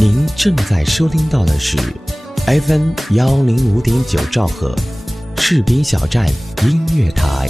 您正在收听到的是 FM 幺零五点九兆赫，士兵小站音乐台。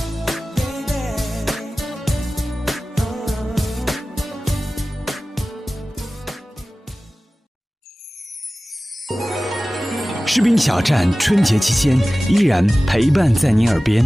士兵小站春节期间依然陪伴在您耳边，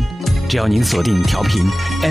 只要您锁定调频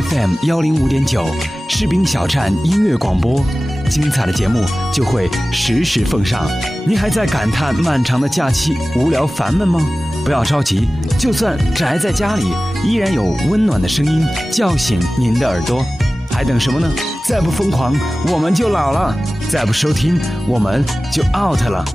FM 幺零五点九，士兵小站音乐广播，精彩的节目就会实时奉上。您还在感叹漫长的假期无聊烦闷吗？不要着急，就算宅在家里，依然有温暖的声音叫醒您的耳朵。还等什么呢？再不疯狂，我们就老了；再不收听，我们就 out 了。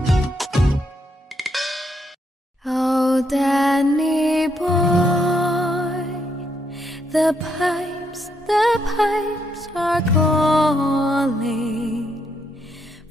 Oh, Danny boy, the pipes, the pipes are calling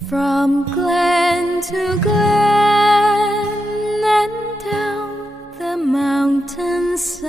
from glen to glen and down the mountainside.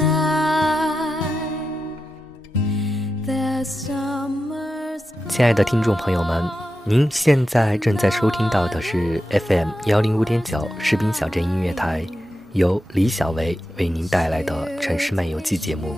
The summer's 亲爱的听众朋友们，您现在正在收听到的是 FM 幺零五点九士兵小镇音乐台，由李小维为您带来的城市漫游记节目。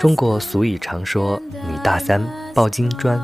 中国俗语常说“女大三抱金砖”，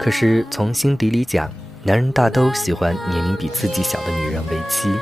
可是从心底里讲，男人大都喜欢年龄比自己小的女人为妻。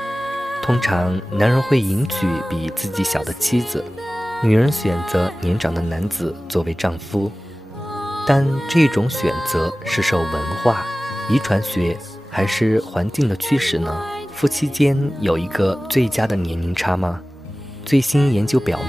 通常，男人会迎娶比自己小的妻子，女人选择年长的男子作为丈夫。但这种选择是受文化、遗传学还是环境的驱使呢？夫妻间有一个最佳的年龄差吗？最新研究表明，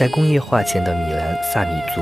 在工业化前的米兰萨米族，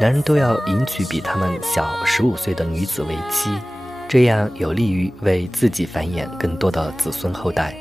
男人都要迎娶比他们小十五岁的女子为妻，这样有利于为自己繁衍更多的子孙后代。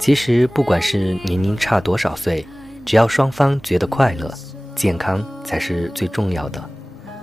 其实，不管是年龄差多少岁，只要双方觉得快乐。健康才是最重要的，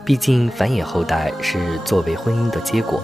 毕竟繁衍后代是作为婚姻的结果，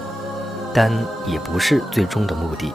但也不是最终的目的。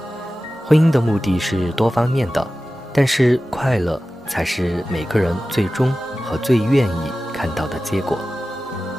婚姻的目的是多方面的，但是快乐才是每个人最终和最愿意看到的结果。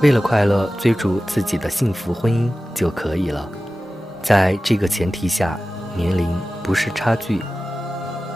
为了快乐，追逐自己的幸福婚姻就可以了。在这个前提下，年龄不是差距。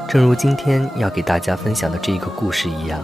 正如今天要给大家分享的这个故事一样。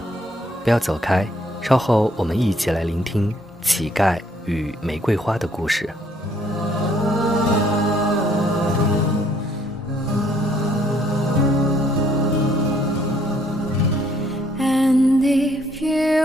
不要走开，稍后我们一起来聆听乞丐与玫瑰花的故事。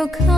Come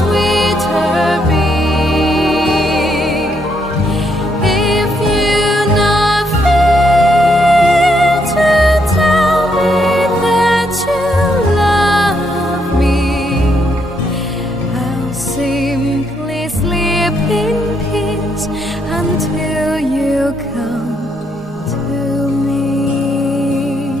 until you come to me.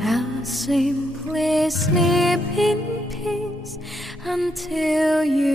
I'll simply sleep in peace until you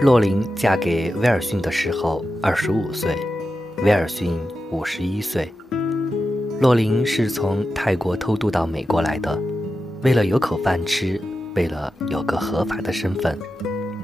洛琳嫁给威尔逊的时候二十五岁，威尔逊五十一岁。洛琳是从泰国偷渡到美国来的，为了有口饭吃，为了有个合法的身份，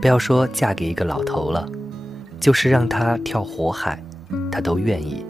不要说嫁给一个老头了，就是让他跳火海，他都愿意。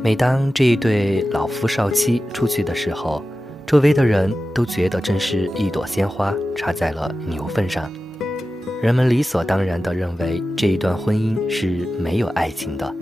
每当这一对老夫少妻出去的时候，周围的人都觉得真是一朵鲜花插在了牛粪上。人们理所当然地认为这一段婚姻是没有爱情的。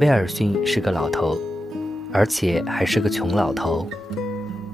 威尔逊是个老头，而且还是个穷老头。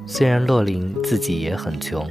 虽然洛林自己也很穷，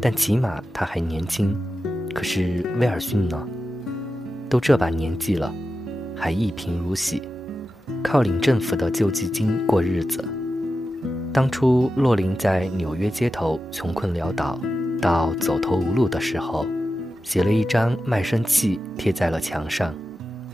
但起码他还年轻。可是威尔逊呢？都这把年纪了，还一贫如洗。靠领政府的救济金过日子。当初洛林在纽约街头穷困潦倒，到走投无路的时候，写了一张卖身契贴在了墙上，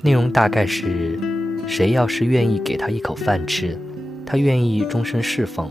内容大概是：谁要是愿意给他一口饭吃，他愿意终身侍奉。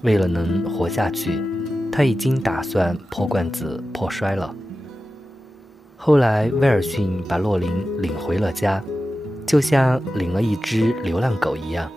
为了能活下去，他已经打算破罐子破摔了。后来威尔逊把洛林领回了家。就像领了一只流浪狗一样，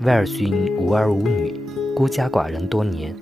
威尔逊无儿无女，孤家寡人多年。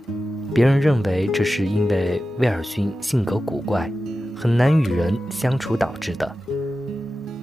别人认为这是因为威尔逊性格古怪，很难与人相处导致的。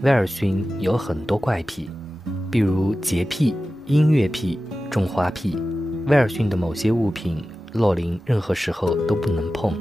威尔逊有很多怪癖，比如洁癖、音乐癖、种花癖。威尔逊的某些物品，洛林任何时候都不能碰。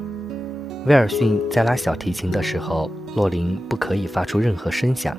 威尔逊在拉小提琴的时候，洛林不可以发出任何声响。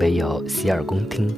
唯有洗耳恭听。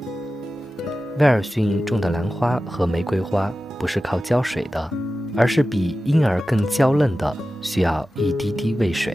威尔逊种的兰花和玫瑰花不是靠浇水的，而是比婴儿更娇嫩的，需要一滴滴喂水。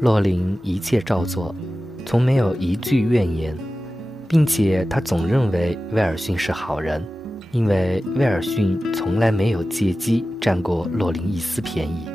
洛琳一切照做，从没有一句怨言，并且他总认为威尔逊是好人，因为威尔逊从来没有借机占过洛琳一丝便宜，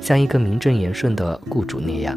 像一个名正言顺的雇主那样，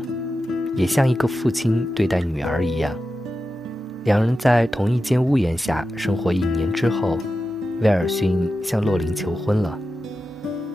也像一个父亲对待女儿一样。两人在同一间屋檐下生活一年之后，威尔逊向洛琳求婚了。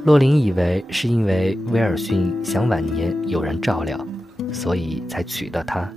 洛琳以为是因为威尔逊想晚年有人照料，所以才娶的她。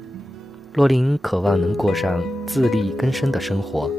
洛琳渴望能过上自力更生的生活。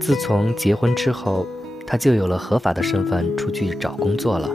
自从结婚之后，她就有了合法的身份出去找工作了，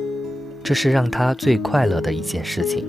这是让她最快乐的一件事情。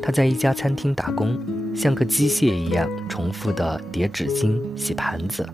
她在一家餐厅打工。像个机械一样重复的叠纸巾、洗盘子，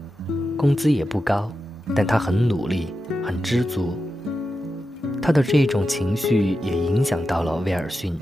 工资也不高，但他很努力，很知足。他的这种情绪也影响到了威尔逊。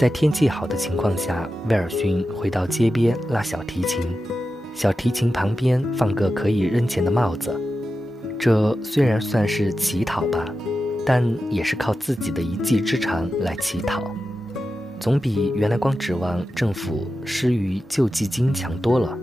在天气好的情况下，威尔逊会到街边拉小提琴，小提琴旁边放个可以扔钱的帽子。这虽然算是乞讨吧，但也是靠自己的一技之长来乞讨。总比原来光指望政府施予救济金强多了。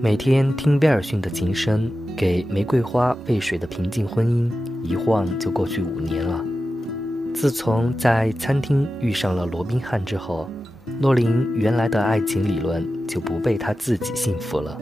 每天听威尔逊的琴声，给玫瑰花喂水的平静婚姻，一晃就过去五年了。自从在餐厅遇上了罗宾汉之后，洛琳原来的爱情理论就不被他自己信服了。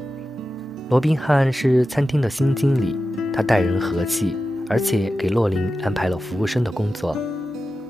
罗宾汉是餐厅的新经理，他待人和气，而且给洛琳安排了服务生的工作。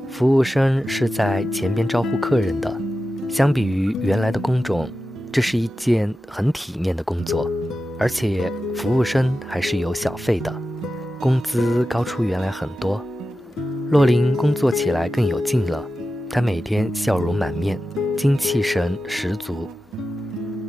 服务生是在前边招呼客人的，相比于原来的工种，这是一件很体面的工作，而且服务生还是有小费的，工资高出原来很多。洛琳工作起来更有劲了，她每天笑容满面，精气神十足。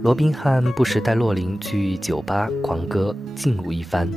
罗宾汉不时带洛琳去酒吧狂歌劲舞一番，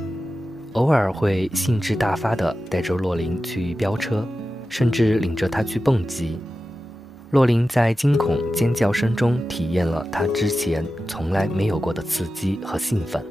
偶尔会兴致大发地带着洛琳去飙车。甚至领着他去蹦极，洛琳在惊恐尖叫声中体验了他之前从来没有过的刺激和兴奋。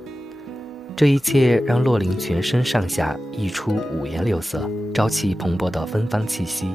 这一切让洛琳全身上下溢出五颜六色、朝气蓬勃的芬芳气息，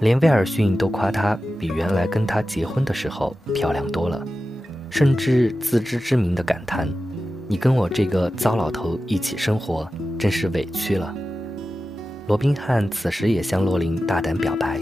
连威尔逊都夸她比原来跟他结婚的时候漂亮多了，甚至自知之明地感叹：“你跟我这个糟老头一起生活，真是委屈了。”罗宾汉此时也向洛琳大胆表白，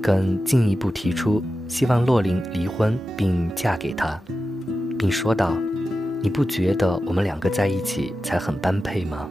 更进一步提出希望洛琳离婚并嫁给他，并说道：“你不觉得我们两个在一起才很般配吗？”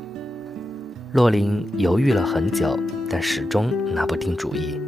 洛琳犹豫了很久，但始终拿不定主意。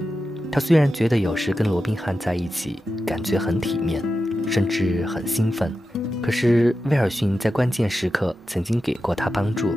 他虽然觉得有时跟罗宾汉在一起感觉很体面，甚至很兴奋，可是威尔逊在关键时刻曾经给过他帮助，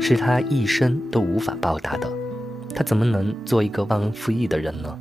是他一生都无法报答的。他怎么能做一个忘恩负义的人呢？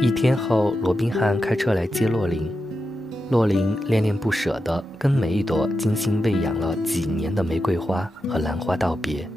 一天后，罗宾汉开车来接洛琳，洛林恋恋不舍地跟每一朵精心喂养了几年的玫瑰花和兰花道别。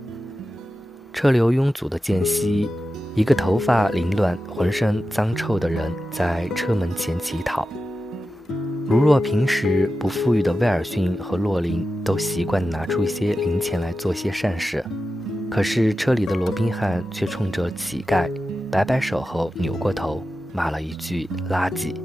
车流拥堵的间隙，一个头发凌乱、浑身脏臭的人在车门前乞讨。如若平时不富裕的威尔逊和洛林都习惯拿出一些零钱来做些善事，可是车里的罗宾汉却冲着乞丐摆摆手后扭过头骂了一句“垃圾”。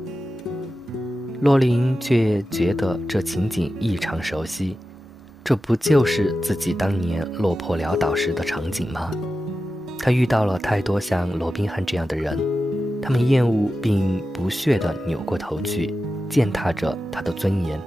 洛林却觉得这情景异常熟悉，这不就是自己当年落魄潦倒时的场景吗？他遇到了太多像罗宾汉这样的人，他们厌恶并不屑地扭过头去。践踏着他的尊严，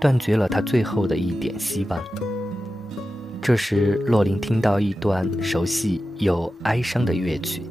断绝了他最后的一点希望。这时，洛林听到一段熟悉又哀伤的乐曲，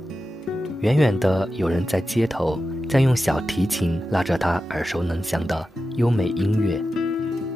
远远的有人在街头在用小提琴拉着他耳熟能详的优美音乐。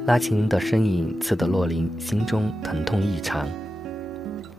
拉琴的身影刺得洛林心中疼痛异常，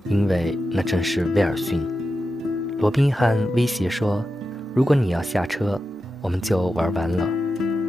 因为那正是威尔逊。罗宾汉威胁说：“如果你要下车，我们就玩完了。”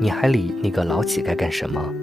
你还理那个老乞丐干什么？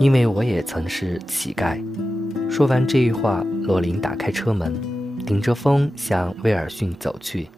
因为我也曾是乞丐。说完这句话，洛林打开车门，顶着风向威尔逊走去。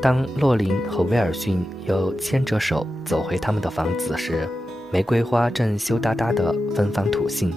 当洛林和威尔逊又牵着手走回他们的房子时，玫瑰花正羞答答地芬芳吐信。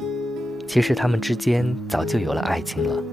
其实他们之间早就有了爱情了。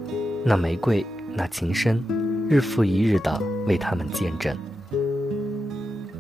那玫瑰，那琴声，日复一日地为他们见证。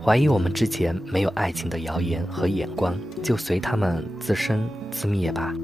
怀疑我们之前没有爱情的谣言和眼光，就随他们自生自灭吧。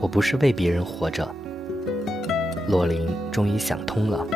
我不是为别人活着。洛林终于想通了。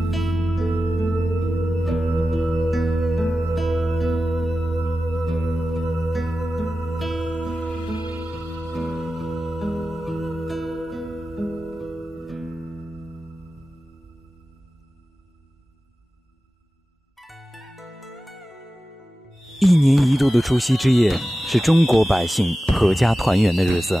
一度的除夕之夜是中国百姓阖家团圆的日子，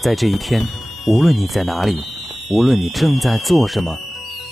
在这一天，无论你在哪里，无论你正在做什么，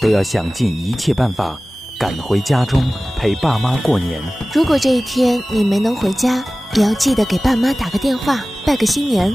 都要想尽一切办法赶回家中陪爸妈过年。如果这一天你没能回家，也要记得给爸妈打个电话，拜个新年，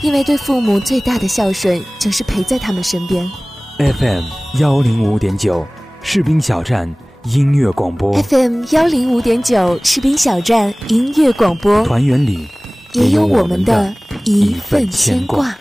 因为对父母最大的孝顺就是陪在他们身边。FM 幺零五点九，士兵小站。音乐广播 FM 幺零五点九士兵小站音乐广播，团圆里也有我们的一份牵挂。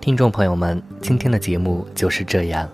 听众朋友们，今天的节目就是这样。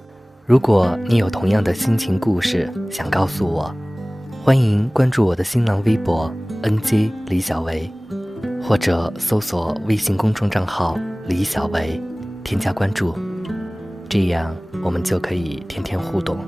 如果你有同样的心情故事想告诉我，欢迎关注我的新浪微博 NG 李小维。或者搜索微信公众账号李小维，添加关注，这样我们就可以天天互动。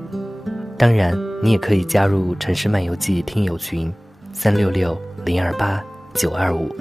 当然，你也可以加入《城市漫游记》听友群，三六六零二八九二五，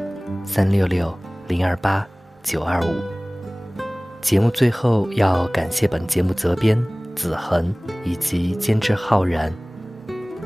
三六六零二八九二五。节目最后要感谢本节目责编子恒以及监制浩然。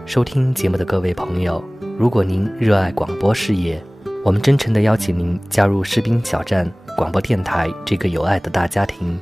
收听节目的各位朋友，如果您热爱广播事业。我们真诚地邀请您加入士兵小站广播电台这个有爱的大家庭。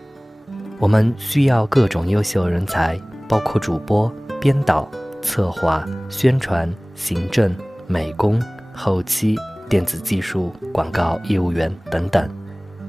我们需要各种优秀人才，包括主播、编导、策划、宣传、行政、美工、后期、电子技术、广告业务员等等。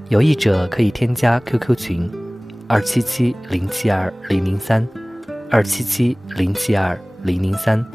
有意者可以添加 QQ 群：二七七零七二零零三，二七七零七二零零三，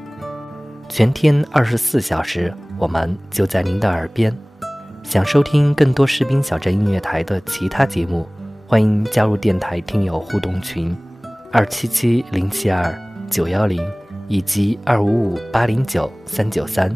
全天二十四小时。我们就在您的耳边。想收听更多士兵小镇音乐台的其他节目，欢迎加入电台听友互动群：二七七零七二九幺零以及二五五八零九三九三。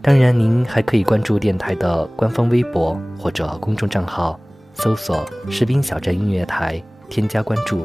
当然，您还可以关注电台的官方微博或者公众账号，搜索“士兵小镇音乐台”，添加关注。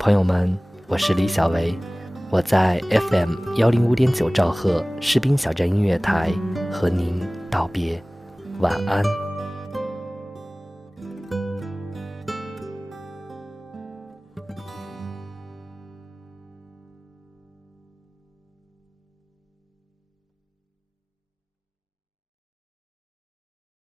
朋友们，我是李小维。我在 FM 幺零五点九兆赫士兵小镇音乐台和您道别，晚安。